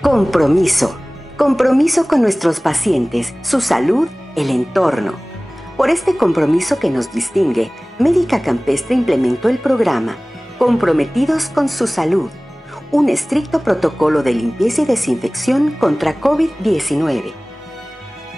Compromiso. Compromiso con nuestros pacientes, su salud, el entorno. Por este compromiso que nos distingue, Médica Campestre implementó el programa Comprometidos con su salud, un estricto protocolo de limpieza y desinfección contra COVID-19.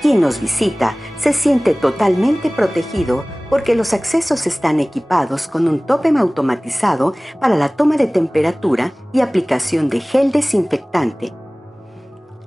Quien nos visita se siente totalmente protegido porque los accesos están equipados con un tópem automatizado para la toma de temperatura y aplicación de gel desinfectante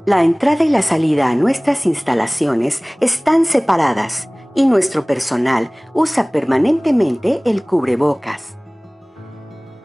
la entrada y la salida a nuestras instalaciones están separadas y nuestro personal usa permanentemente el cubrebocas.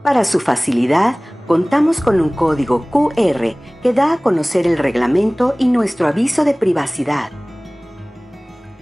Para su facilidad, contamos con un código QR que da a conocer el reglamento y nuestro aviso de privacidad.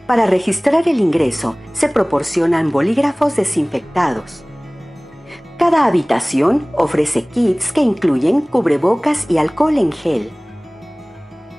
Para registrar el ingreso, se proporcionan bolígrafos desinfectados. Cada habitación ofrece kits que incluyen cubrebocas y alcohol en gel.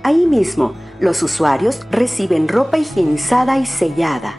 Ahí mismo, los usuarios reciben ropa higienizada y sellada.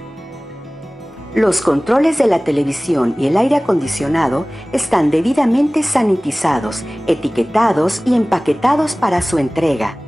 Los controles de la televisión y el aire acondicionado están debidamente sanitizados, etiquetados y empaquetados para su entrega.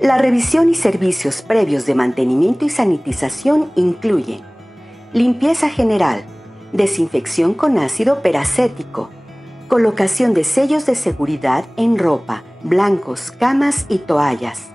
La revisión y servicios previos de mantenimiento y sanitización incluyen limpieza general, desinfección con ácido peracético, colocación de sellos de seguridad en ropa, blancos, camas y toallas.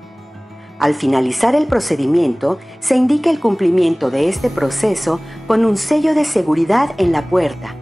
Al finalizar el procedimiento, se indica el cumplimiento de este proceso con un sello de seguridad en la puerta.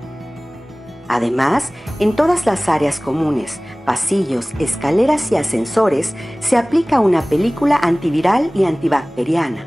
Además, en todas las áreas comunes, pasillos, escaleras y ascensores se aplica una película antiviral y antibacteriana.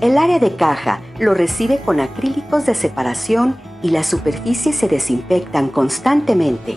El área de caja lo recibe con acrílicos de separación y las superficies se desinfectan constantemente.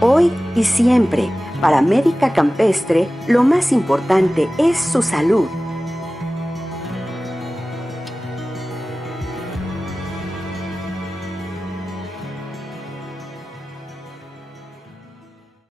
Hoy y siempre, para Médica Campestre, lo más importante es su salud